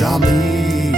me.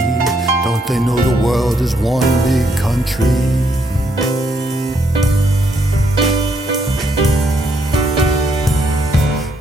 Don't they know the world is one big country?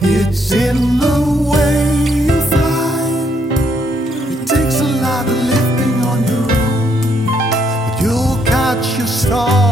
It's in the way you fly. It takes a lot of lifting on your own. But you'll catch your star,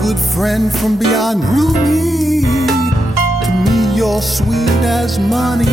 good friend from beyond Rumi, to me you're sweet as money.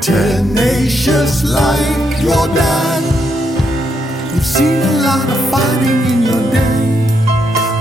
Tenacious like your dad. You've seen a lot of fighting in your day.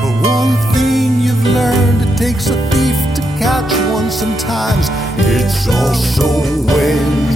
But one thing you've learned it takes a thief to catch one sometimes. It's also when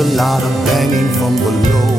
a lot of banging from below.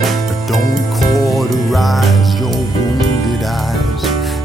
But don't cauterize your wounded eyes,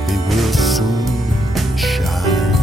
they will soon shine.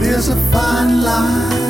There's a fine line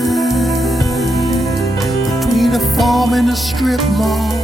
between a farm and a strip mall.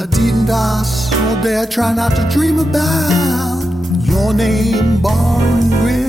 Adidas, all day I try not to dream about your name, bar and grill.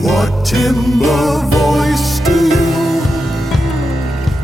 What timber voice do you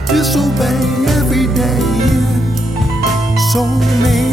disobey every day in so many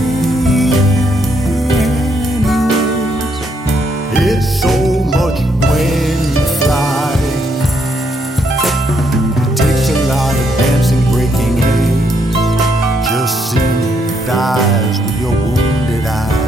with your wounded eyes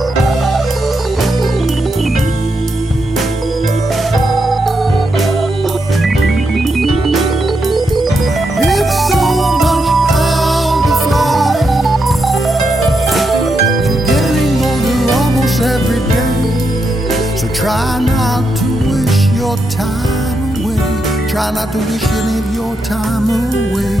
try not to wish your time away. Try not to wish any of your time away.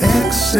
Excess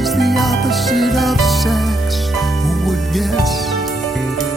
is the opposite of sex. Who would guess?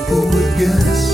Who would guess?